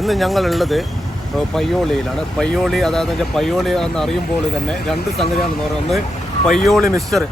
ഇന്ന് ഞങ്ങളുള്ളത് പയ്യോളിയിലാണ്. പയ്യോളി അതായത് എന്റെ പയ്യോളി എന്ന് അറിയുമ്പോൾ തന്നെ രണ്ട് സംഗതിയാണെന്ന് പറയുന്നത് പയ്യോളി മിസ്റ്റർ.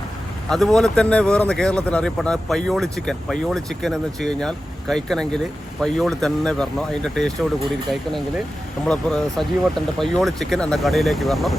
അതുപോലെ തന്നെ വേറൊന്ന് കേരളത്തിൽ അറിയപ്പെടുന്ന പയ്യോളി ചിക്കൻ. പയ്യോളി ചിക്കൻ എന്ന് വെച്ച് കഴിഞ്ഞാൽ കഴിക്കണമെങ്കിൽ പയ്യോളി തന്നെ വരണം. അതിന്റെ ടേസ്റ്റോട് കൂടി കഴിക്കണമെങ്കിൽ നമ്മൾ സജീവട്ടന്റെ പയ്യോളി ചിക്കൻ എന്ന കടയിലേക്ക് വരണം.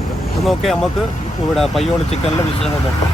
നോക്കി നമുക്ക് ഇവിടെ പയ്യോളി ചിക്കനിലെ വിശേഷങ്ങൾ നോക്കാം.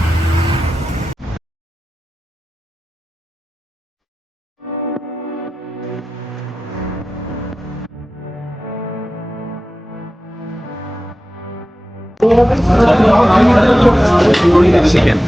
ചിക്കൻ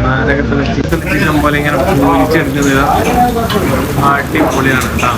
നാരകത്തിന് ചിക്കൻ ചിക്കൻ പോലെ ഇങ്ങനെ പൊരിച്ചെടുക്കുന്നത് അടിപൊളിയാണ് കേട്ടോ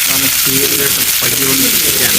ഇതാണ് ചീരയിട്ട് പയ്യോളി ചിക്കൻ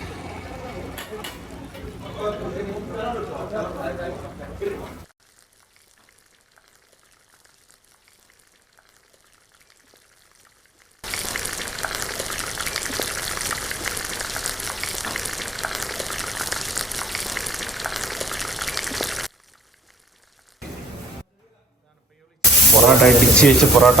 പൊറോട്ട പിച്ച് വെച്ച് പൊറോട്ട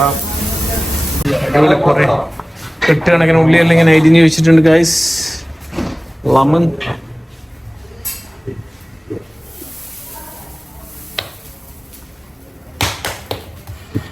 അടിപൊളി കുറെ കെട്ട് കണക്കിന് ഉള്ളിയെല്ലാം ഇങ്ങനെ അരിഞ്ഞ് വെച്ചിട്ടുണ്ട് ഗൈസ് ലെമൺ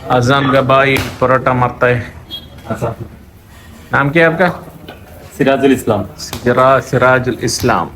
अजान का भाई परोठा मारता है नाम क्या है आपका सिराजुल इस्लाम सिरा सिराजुल इस्लाम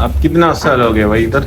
आप कितना साल हो गया भाई इधर?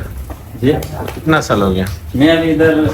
जी। कितना साल हो गया? मैं अभी इधर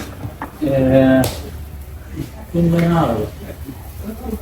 तीन महीना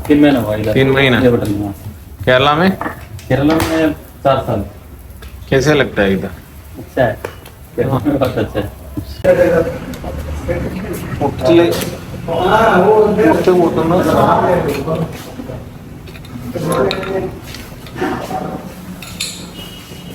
तीन महीना हुआ इधर। तीन महीना? केरला में? केरला में चार साल। कैसे लगता है इधर? अच्छा है। अच्छा है।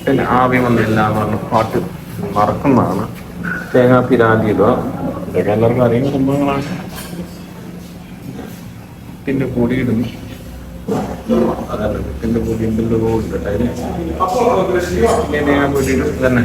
പിന്നെ ആവി വന്നില്ല എന്ന് പാട്ട് മറക്കുന്നതാണ്. തേങ്ങാ പിരാതി ഇടുക. എല്ലാവർക്കും അറിയുന്ന സംഭവങ്ങളാണ്. പിന്നെ കൂടി ഇടുന്നു. പിന്നെ കൂടി ഉണ്ടല്ലോ ഉണ്ട് തേങ്ങാ കൂടി ഇടും. തന്നെ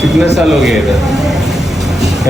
ഫിറ്റ്നസ് അലോക് ചെയ്ത്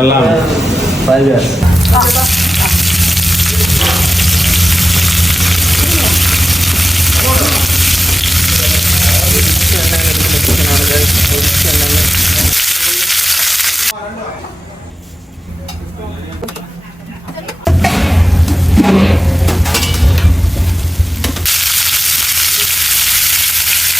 എല്ലാം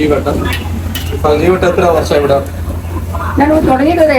സജീവട്ടം സജീവട്ടം എത്ര വർഷം ഞാൻ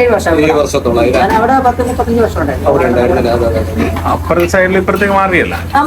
ഈ വർഷത്തോളം ഞാൻ അവിടെ വർഷം അപ്പുറത്തെ സൈഡിൽ ഇപ്പുറത്തേക്ക് മാറിയല്ല. ആ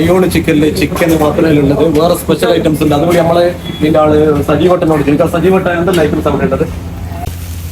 പയ്യോളി ചിക്കനിൽ ചിക്കൻ മാത്രമേ ഉള്ളത് വേറെ സ്പെഷ്യൽ ഐറ്റംസ് ഉണ്ട്. അതുകൂടി നമ്മളെ ഇതിന്റെ ആൾ സജീവട്ടനോട് ചോദിക്കാം. സജീവട്ട എന്തെല്ലാം ഐറ്റംസ് അവിടെ ഉള്ളത്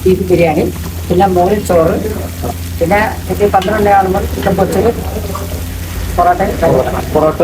ബീഫ് ബിരിയാണി പിന്നെ മോരിൽ ചോറ് പിന്നെ ഇത് പന്ത്രണ്ട് ആളുമ്പോൾ ചിക്കൻ പൊച്ചത് പൊറോട്ട പൊറോട്ട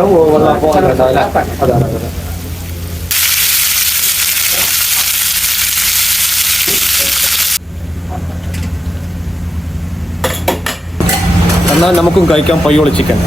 എന്നാൽ നമുക്കും കഴിക്കാം. പയ്യോളി ചിക്കൻ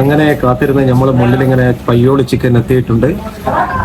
അങ്ങനെ കാത്തിരുന്ന് നമ്മൾ മുന്നിൽ ഇങ്ങനെ പയ്യോളി ചിക്കൻ എത്തിയിട്ടുണ്ട്.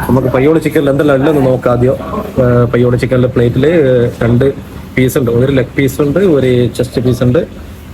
നമുക്ക് പയ്യോളി ചിക്കൻ എന്തെല്ലാം ഉള്ളതെന്ന് നോക്കാം ആദ്യം. പയ്യോളി ചിക്കനിലെ പ്ലേറ്റിൽ രണ്ട് പീസ് ഉണ്ട്. ഒരു ലെഗ് പീസ് ഉണ്ട് ഒരു ചെസ്റ്റ് പീസ് ഉണ്ട്.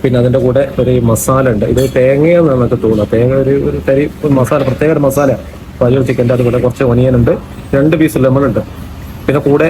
പിന്നെ അതിന്റെ കൂടെ ഒരു മസാല ഉണ്ട്. ഇത് തേങ്ങയെന്നാണ് നമുക്ക് തോന്നുക തേങ്ങ ഒരു ഒരു തരി മസാല പ്രത്യേക ഒരു മസാല പയ്യോളി ചിക്കന്റെ അതുപോലെ കുറച്ച് ഒനിയൻ ഉണ്ട്. രണ്ട് പീസ് ലെമൺ ഉണ്ട് പിന്നെ കൂടെ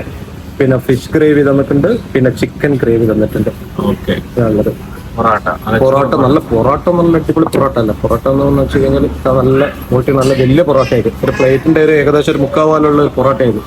പിന്നെ ഫിഷ് ഗ്രേവി തന്നിട്ടുണ്ട്. പിന്നെ ചിക്കൻ ഗ്രേവി തന്നിട്ടുണ്ട്. ഓക്കെ ഇതാണുള്ളത് പൊറോട്ട. നല്ല പൊറോട്ട. നല്ല അടിപൊളി പൊറോട്ട അല്ല? പൊറോട്ട എന്ന് വെച്ച് കഴിഞ്ഞാൽ നല്ല ക്വാളിറ്റി നല്ല വലിയ പൊറോട്ട ആയിരിക്കും ഒരു പ്ലേറ്റിന്റെ ഒരു ഏകദേശം ഒരു മുക്കാവാലുള്ള ഒരു പൊറോട്ട ആയിരുന്നു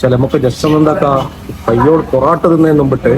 ചില നമുക്ക് ജസ്റ്റ് ഒന്ന് എന്താക്കാം? പയ്യോട് പൊറോട്ട തിന്നതിന് മുമ്പിട്ട്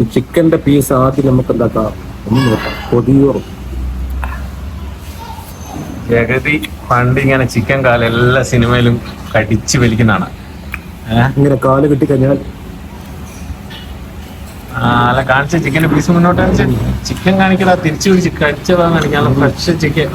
ഈ ചിക്കന്റെ പീസ് ആദ്യം നമുക്ക് എന്താക്കാം? ഒന്ന് നോക്കാം. കൊതിയോറും. ജഗതി പണ്ട് ഇങ്ങനെ ചിക്കൻ കാല എല്ലാ സിനിമയിലും കടിച്ചു വലിക്കുന്നതാണ്. ഇങ്ങനെ കാൽ കിട്ടിക്കഴിഞ്ഞാൽ അല്ല കാണിച്ച ചിക്കന്റെ പീസ് മുന്നോട്ട് കാണിച്ച. ചിക്കൻ കാണിക്കടാ തിരിച്ചു പിടിച്ച് കടിച്ചതാന്ന് ഞാൻ ഫ്രഷ് ചിക്കൻ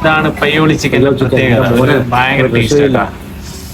ഇതാണ് പയ്യോളി ചിക്കൻ പ്രത്യേകത. ഭയങ്കര ടേസ്റ്റ്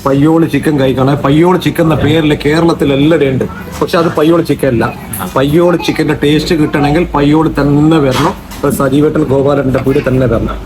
പയ്യോളി ചിക്കൻ കഴിക്കണം. പയ്യോളി ചിക്കൻ എന്ന പേരിൽ കേരളത്തിൽ എല്ലാവരും ഉണ്ട്. പക്ഷെ അത് പയ്യോളി ചിക്കൻ അല്ല. പയ്യോളി ചിക്കന്റെ ടേസ്റ്റ് കിട്ടണമെങ്കിൽ പയ്യോളി തന്നെ വരണം. സജീവേട്ടൻ ഗോപാലന്റെ വീട് തന്നെ വരണം.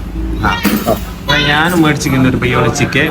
ഞാൻ മേടിച്ചിരിക്കുന്ന ഒരു പയ്യോളി ചിക്കൻ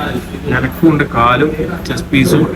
നിനക്കുണ്ട് കാലും ചെസ് പീസും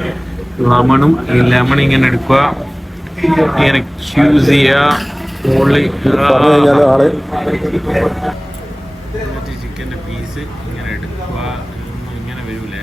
ലെമണും ഈ ലെമൺ ഇങ്ങനെ എടുക്കുക. പറഞ്ഞു കഴിഞ്ഞാൽ ചിക്കന്റെ പീസ് ഇങ്ങനെ എടുക്കുക. ഇങ്ങനെ വരൂല?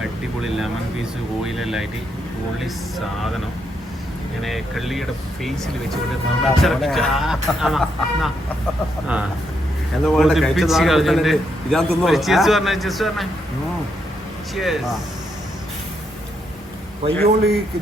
അടിപൊളി ലെമൺ പീസ് ഓയിലെല്ലാം ആയിട്ട് പൊള്ളി സാധനം. ഇങ്ങനെ കള്ളിയുടെ ഫേസിൽ വെച്ചുകൊണ്ട്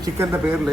ചിക്കന്റെ പേരിൽ.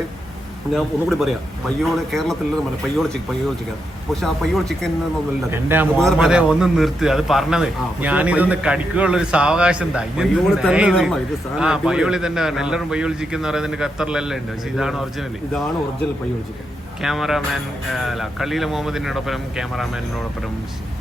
ഞാൻ ഒന്നുകൂടി പറയാം. പയ്യോളി കേരളത്തിലുള്ള പറയാം പയ്യോളി ചിക്കൻ പയ്യോളി ചിക്കൻ പക്ഷെ ആ പയ്യോളി ചിക്കൻ എന്നൊന്നുമില്ല. എന്റെ മുഹമ്മദെ ഒന്ന് നിർത്ത്. അത് പറഞ്ഞത്. ഞാൻ ഇതൊന്ന് ഞാനിതൊന്ന് കടിക്കുള്ള ഒരു സാവകാശം പയ്യോളി തന്നെ ന്യായം? ഇത്? വരണം. ആ പയ്യോളി തന്നെ വരണം. എല്ലാവരും പയ്യോളി ചിക്കൻ എന്ന് പറയുന്നത് ഖത്തറിലെല്ലാം ഉണ്ട്. പക്ഷെ ഇതാണ് ഒറിജിനൽ ഇതാണ് ഒറിജിനൽ പയ്യോളി ചിക്കൻ ക്യാമറാമാൻ അല്ല കള്ളിയിലെ മുഹമ്മദിനോടൊപ്പം ക്യാമറാമാനോടൊപ്പം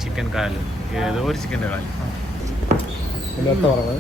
ചിക്കൻ കാൽ. ഏതോ ഒരു ചിക്കന്റെ കാൽ. പറഞ്ഞത്.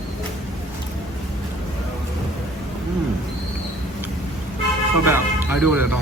ഓക്കെ അടിപൊളി കേട്ടോ.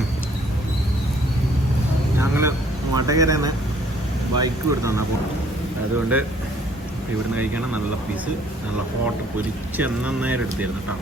ഞങ്ങൾ മടകരന്ന് ബൈക്ക് എടുത്താണ് അപ്പോൾ അതുകൊണ്ട് ഇവിടുന്ന് കഴിക്കണം. നല്ല പീസ് നല്ല ഹോട്ട് പൊരിച്ച് നേരം എടുത്തിരുന്നു കേട്ടോ.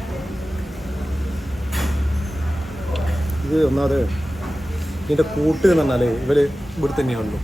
ഇത് ഒന്നാമത് ഇതിന്റെ കൂട്ട് എന്ന് പറഞ്ഞാൽ ഇവർ ഇവിടെ തന്നെയാണല്ലോ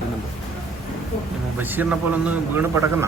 ബഷീറിനെ പോലെ ഒന്ന് വീണ് പടക്കുന്ന.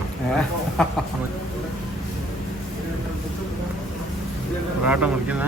പൊറാട്ട മുറിക്കുന്ന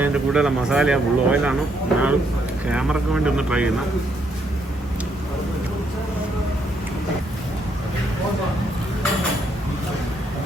ഇതിന്റെ കൂടെ മസാല ഫുൾ ഓയിലാണ് എന്നാലും ക്യാമറക്ക് വേണ്ടി ഒന്ന് ട്രൈ ചെയ്യുന്ന.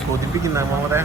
കൊതിപ്പിക്കുന്ന മോമതെ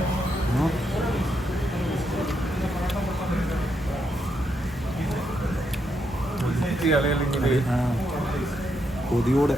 കൊതിയോടെ.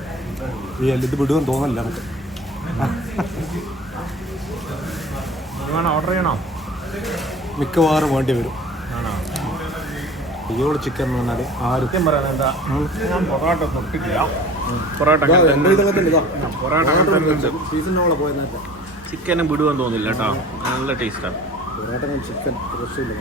ഈ എല്ലാം വിടുമെന്ന് തോന്നല്ല നമുക്ക്. ഓർഡർ ചെയ്യണോ? മിക്കവാറും വേണ്ടി വരും. പയ്യോളി ചിക്കൻ എന്ന് പറഞ്ഞാൽ ആരും? പറയാൻ എന്താ? ഞാൻ പൊറോട്ട തൊട്ടിട്ടില്ല. പൊറോട്ട അങ്ങനെ എന്റെ ഇതൊക്കെ പൊറോട്ട. സീസണിനോളെ പോയ നേരത്തെ ചിക്കനും വിടുവാൻ തോന്നില്ല കേട്ടോ. നല്ല ടേസ്റ്റാണ് പൊറോട്ട ചിക്കൻ രക്ഷയില്ല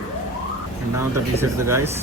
രണ്ടാമത്തെ പീസ് എടുത്ത് ഗായ്സ്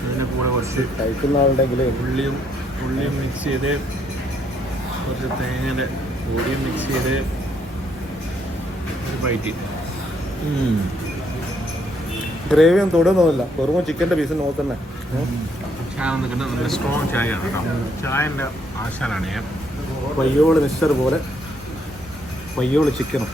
അതിന്റെ കൂടെ കുറച്ച് കഴിക്കുന്ന ആളുണ്ടെങ്കിൽ ഉള്ളിയും ഉള്ളിയും മിക്സ് ചെയ്ത് കുറച്ച് തേങ്ങയുടെ പൊടിയും മിക്സ് ചെയ്ത് ഒരു ബൈറ്റ് ഗ്രേവി ഒന്നും തൊടുന്നതല്ല വെറും ചിക്കന്റെ പീസ് നോക്കുന്നെ തന്നെ ചായ വന്നിട്ട് നല്ല സ്ട്രോങ് ചായയാണ് കേട്ടോ. ചായന്റെ പയ്യോളി മിക്സർ പോലെ പയ്യോൾ ചിക്കനും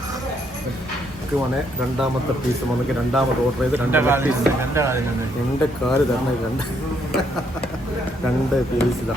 എനിക്ക് വേണേ രണ്ടാമത്തെ പീസ് വന്നെങ്കിൽ രണ്ടാമത്തെ ഓർഡർ ചെയ്ത് രണ്ടാമത്തെ പീസ് രണ്ട് കാൽ തന്നെ രണ്ട്. രണ്ട് പീസ് ഇതാ.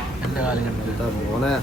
മോനെ.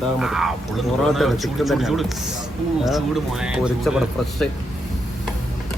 പൊറോട്ട ചിക്കൻ. തന്നെ ഊ, ചൂട് മോനെ, പൊരിച്ച ചൂട്. പടം ഫ്രഷ്.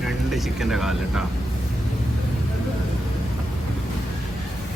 രണ്ട് ചിക്കന്റെ കാൽ കേട്ടാ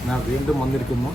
ഞാൻ വീണ്ടും വന്നിരിക്കുന്നു.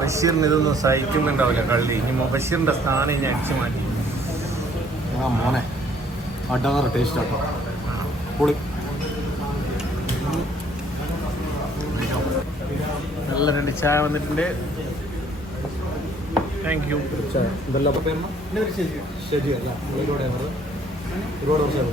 ബഷീറിന് ഇതൊന്നും സഹിക്കുന്നുണ്ടാവില്ല കള്ളി. ഇനി ബഷീറിന്റെ സ്ഥാനം ഇനി അടിച്ചു മാറ്റി. ആ മോനെ. അടാറ് ടേസ്റ്റ് ആട്ടോ. പൊളി. നല്ല രണ്ട് ചായ വന്നിട്ടുണ്ട്. താങ്ക് യു തീർച്ചയായും ഇതെല്ലാം ശരിയല്ല ഒരുപാട് ഒരുപാട് വർഷം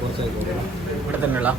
കുറച്ചായി ഇവിടെ തന്നെയുള്ള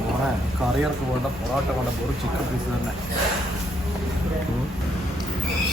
മോനെ കറിയർക്ക് വേണ്ട പൊറോട്ട വേണ്ട ഒരു ചിക്കൻ പീസ് തന്നെ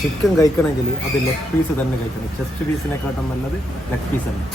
ചിക്കൻ കഴിക്കണമെങ്കിൽ അത് ലെഗ് പീസ് തന്നെ കഴിക്കണം. ചെസ്റ്റ് പീസിനെക്കാട്ടും നല്ലത് ലെഗ് പീസ് തന്നെ.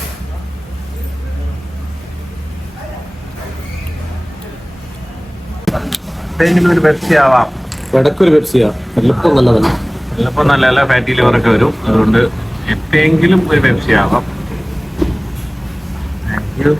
ഒരു പെപ്സി ആവാം ഇടയ്ക്കൊരു പെപ്സിയാ എളുപ്പം നല്ലതല്ല. ചിലപ്പോൾ നല്ല നല്ല ഫാറ്റി ലിവർ ഒക്കെ വരും. അതുകൊണ്ട് എപ്പോഴെങ്കിലും ഒരു പെപ്സി ആവാം. താങ്ക് യു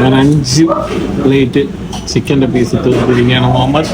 ഞാൻ അഞ്ച് പ്ലേറ്റ് ചിക്കന്റെ പീസ് തീർത്തിരിക്കുകയാണ് മുഹമ്മദ്.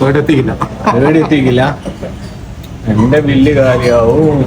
ഇവിടെ എത്തിക്കില്ല. എവിടെ എത്തിക്കില്ല. എന്റെ ബില്ല് കാര്യാവും?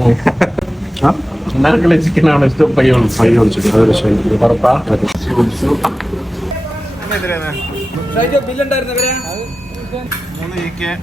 മൂന്ന് ചിക്കൻ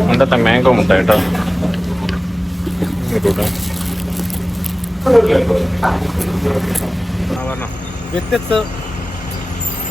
പണ്ടത്തെ മാംഗോ മുട്ട കേട്ടോ. ആ പറഞ്ഞോ വ്യത്യസ്ത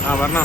ആ പറഞ്ഞോ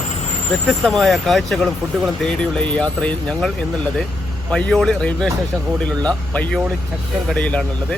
വ്യത്യസ്തമായ കാഴ്ചകളും ഫുഡുകളും തേടിയുള്ള ഈ യാത്രയിൽ ഞങ്ങൾ എന്നുള്ളത് പയ്യോളി റെയിൽവേ സ്റ്റേഷൻ റോഡിലുള്ള പയ്യോളി ചക്കൻ കടയിലാണുള്ളത്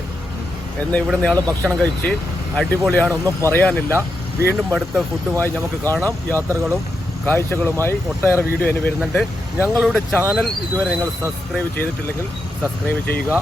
എന്ന് ഇവിടുന്ന് ആൾ ഭക്ഷണം കഴിച്ച് അടിപൊളിയാണ് ഒന്നും പറയാനില്ല. വീണ്ടും അടുത്ത ഫുഡുമായി നമുക്ക് കാണാം. യാത്രകളും കാഴ്ചകളുമായി ഒട്ടേറെ വീഡിയോ അതിന് വരുന്നുണ്ട്. ഞങ്ങളുടെ ചാനൽ ഇതുവരെ നിങ്ങൾ സബ്സ്ക്രൈബ് ചെയ്തിട്ടില്ലെങ്കിൽ സബ്സ്ക്രൈബ് ചെയ്യുക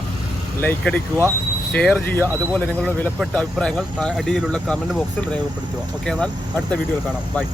ലൈക്ക് അടിക്കുക ഷെയർ ചെയ്യുക അതുപോലെ നിങ്ങളുടെ വിലപ്പെട്ട അഭിപ്രായങ്ങൾ അടിയിലുള്ള കമന്റ് ബോക്സിൽ രേഖപ്പെടുത്തുക. ഓക്കെ എന്നാൽ അടുത്ത വീഡിയോയിൽ കാണാം. ബൈ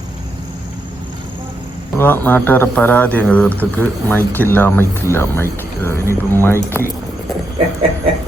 നാട്ടുകാരെ പരാതി അങ്ങ് തീർത്തക്ക്. മൈക്കില്ല മൈക്കില്ല മൈക്ക്. ഇനിയിപ്പം മൈക്ക്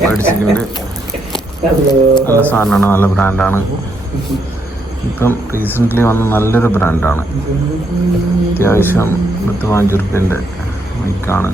മേടിച്ചിട്ടുണ്ട്. നല്ല സാധനമാണ് നല്ല ബ്രാൻഡാണ്. ഇപ്പം റീസെന്റ്ലി വന്ന നല്ലൊരു ബ്രാൻഡാണ്. അത്യാവശ്യം പത്ത് പതിനഞ്ച് റുപ്യന്റെ മൈക്കാണ്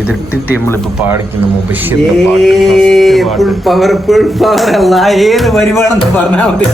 ഇതിട്ടിട്ട് നമ്മളിപ്പോൾ പാടിക്കുന്ന മുബഷിറിന്റെ പാട്ട്. first പാട്ട്. പവർ ഫുൾ പവർ അല്ല ഏത് വരുവാണെന്ന് പറഞ്ഞാൽ മതി.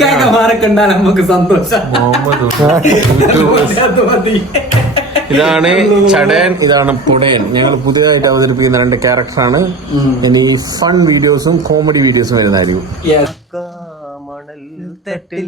കേക്കന്മാരൊക്കെ ഉണ്ടാ നമുക്ക് സന്തോഷം. ഇതാണ് ചടയൻ ഇതാണ് പുടയൻ. ഞങ്ങൾ പുതിയതായിട്ട് അവതരിപ്പിക്കുന്ന രണ്ട് ക്യാരക്ടറാണ്. ഇനി ഫൺ വീഡിയോസും കോമഡി വീഡിയോസും വരുന്നതായിരിക്കും. മണൽ തട്ടിൽ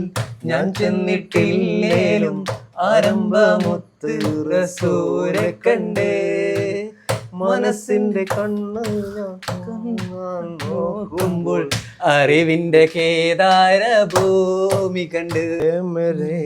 ഞാൻ ചെന്നിട്ടില്ലേലും ആരംഭമൊത്ത് റസൂരെ കണ്ടേ. മനസ്സിന്റെ കണ്ണ് ഞാൻ കാണാൻ നോക്കുമ്പോൾ അറിവിന്റെ കേദാര ഭൂമി കണ്ട് മേരെ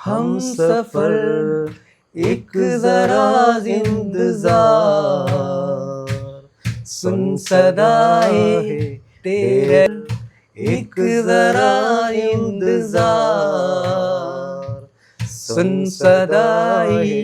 हम सफर एक जरा इंतजार सुन सदाए तेरे एक जरा इंतजार सुन सदाए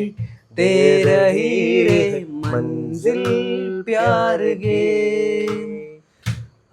तेरा ही रे मंजिल प्यार गे।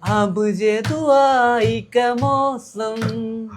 अब जे दुआई का मौसम।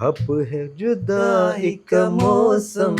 अब है जुदाई का मौसम।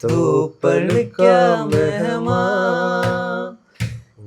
तो पर क्या मेहमान।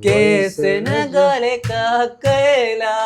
कैसे न गले का कैला।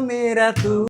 मेरा तू।